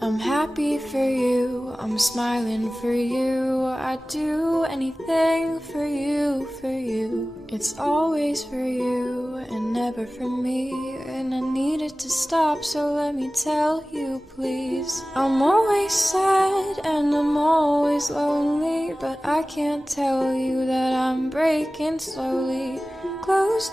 I'm happy for you, I'm smiling for you. I'd do anything for you, for you. It's always for you and never for me. And I need it to stop, so let me tell you, please. I'm always sad and I'm always lonely, but I can't tell you that I'm breaking slowly. Closed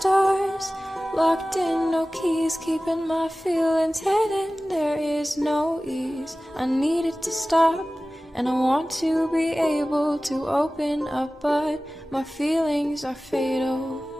doors. Locked in, no keys, keeping my feelings hidden. There is no ease. I need it to stop, and I want to be able to open up, but my feelings are fatal.